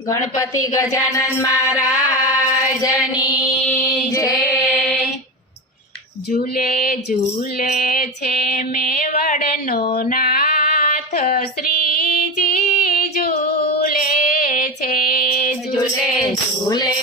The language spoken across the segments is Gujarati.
ગણપતિ ગજાનન મહારાજની જય. ઝૂલે ઝૂલે છે મેવડનો નાથ શ્રીજી ઝૂલે છે. ઝૂલે ઝૂલે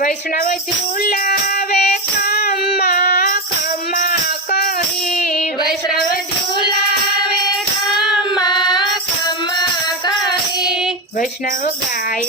વૈષ્ણવ ઝુલાવે, ખમ્મા ખમ્મા કહી. વૈષ્ણવ ઝુલાવે, ખમ્મા ખમ્મા કહી. વૈષ્ણવ ગાય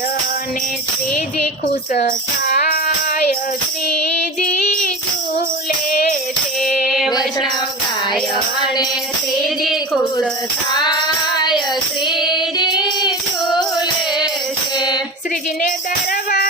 ને શ્રીજી ખુશ થાય. શ્રીજી ઝૂલે છે. વૈષ્ણવ ગાય અને શ્રીજી ખુશ થાય. શ્રીજી ઝૂલે છે. શ્રીજીને દરવાજે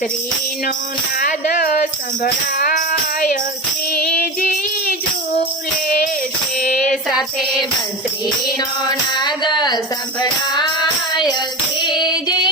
બંત્રીનો નાદ સંભળાય શ્રીજી ઝૂલે છે. સાથે બંત્રીનો નાદ સંભળાય શ્રીજી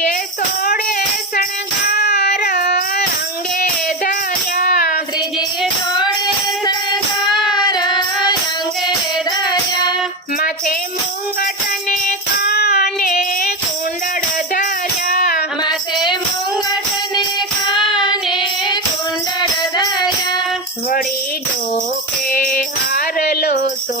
So,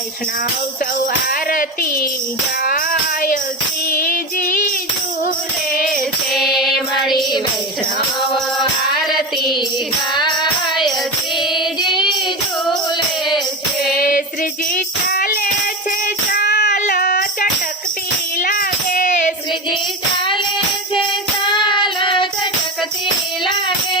વૈષ્ણવ સૌ આરતી ગાય શ્રીજી ઝૂલે છે મળી વૈષ્ણવ આરતી ગાય શ્રીજી ઝૂલે છે શ્રીજી ચાલે છે ચાલ ચટકતી લાગે શ્રીજી ચાલે છે ચાલ ચટકતી લાગે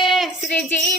શ્રીજી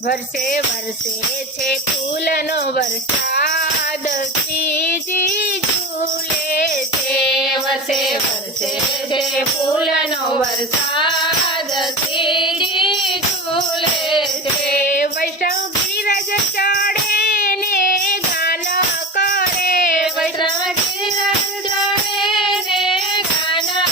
ઝરે વર્ષે વર્ષે છે ફૂલનો વરસાદ શ્રીજી ઝૂલે છે વર્ષે વર્ષે છે ફૂલનો વરસાદ શ્રીજી ઝૂલે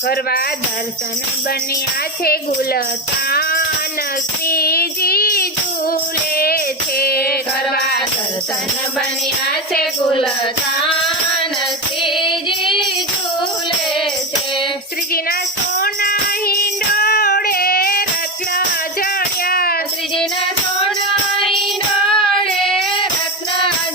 કરવા દર્શન બન્યા છે ગુલતાન. શ્રીજી ઝૂલે છે કરવા દર્શન બન્યા છે ગુલતાન.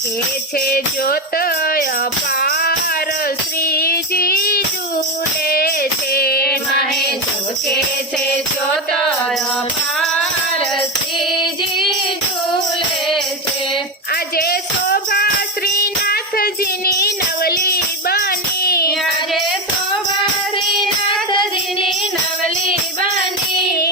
જગકે છે જ્યોત અપાર શ્રીજી જુલે છે મહે જગકે છે જ્યોત અપાર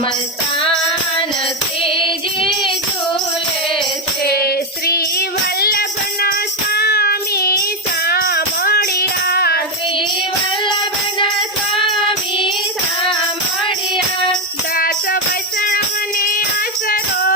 મસ્તાન તેજી ઝૂલે છે શ્રી વલ્લભના સ્વામી સામળિયા શ્રી વલ્લભના સ્વામી સામળિયા દાસ વૈષ્ણવને આસરો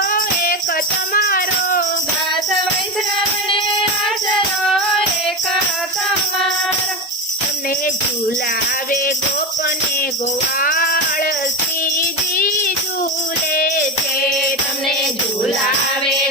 એક તમારો દાસ વૈષ્ણવને આસરો એક તમારો અને ઝુલાવે ગોપને ગોવા ઝુલાવે